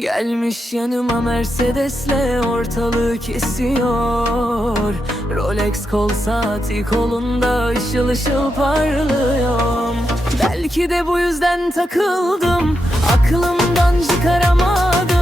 Gelmiş yanıma Mercedes'le ortalığı kesiyor. Rolex kol saati kolunda ışıl ışıl parlıyor. Belki de bu yüzden takıldım. Aklımdan çıkaramadım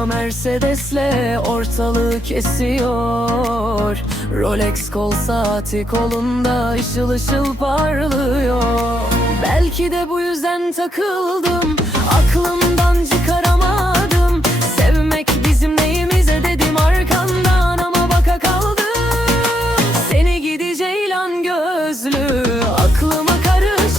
Yanıma Mercedes'le ortalığı kesiyor. Rolex kol saati kolunda ışıl ışıl parlıyor. Belki de bu yüzden takıldım Aklımdan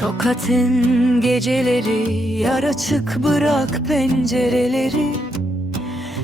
Tokat'ın geceleri yar açık bırak pencereleri.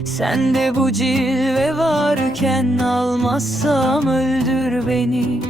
Sen de bu cilve varken almazsam öldür beni.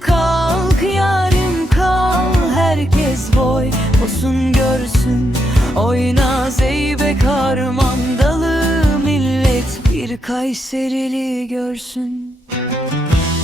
Kalk yarim kal herkes boy olsun görsün. Oyna zeybek harmandalı millet bir Kayserili görsün.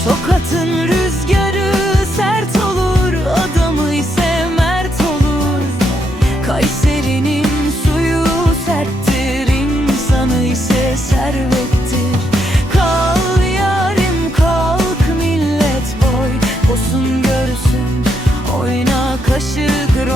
Tokat'ın rüzgarı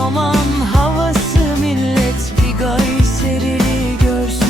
roman havası millet Bir Kayserili görsün.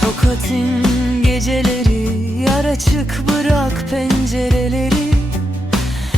Tokat'ın geceleri yar açık bırak pencereleri.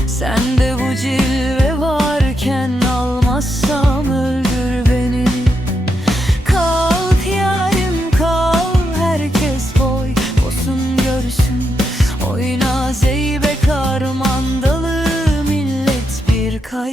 Sen de bu cilve varken almazsam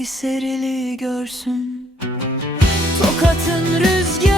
Kayserili görsün. Tokat'ın rüzgarı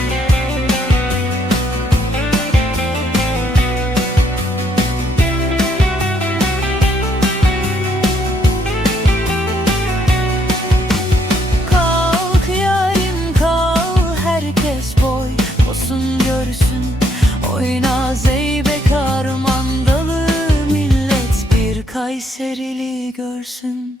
Kayserili görsün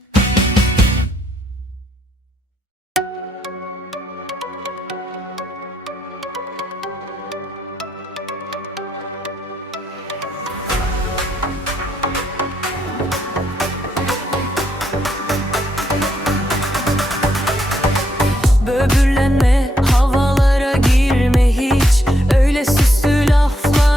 Böbürlen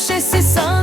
Deixa esse sangue.